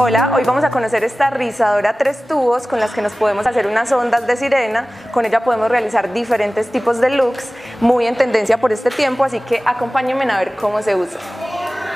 Hola, hoy vamos a conocer esta rizadora tres tubos con las que nos podemos hacer unas ondas de sirena. Con ella podemos realizar diferentes tipos de looks, muy en tendencia por este tiempo, así que acompáñenme a ver cómo se usa.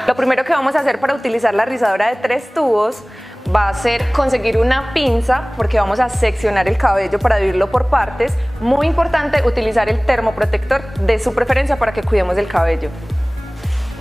Lo primero que vamos a hacer para utilizar la rizadora de tres tubos va a ser conseguir una pinza porque vamos a seccionar el cabello para dividirlo por partes. Muy importante utilizar el termoprotector de su preferencia para que cuidemos el cabello.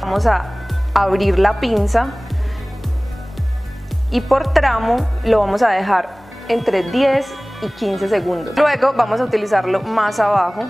Vamos a abrir la pinza y por tramo lo vamos a dejar entre 10 y 15 segundos. Luego vamos a utilizarlo más abajo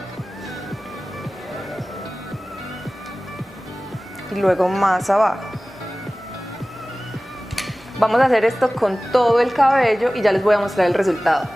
y luego más abajo. Vamos a hacer esto con todo el cabello y ya les voy a mostrar el resultado.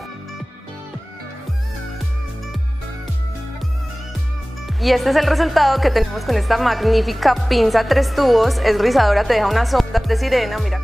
Y este es el resultado que tenemos con esta magnífica pinza tres tubos, es rizadora, te deja unas ondas de sirena, mira.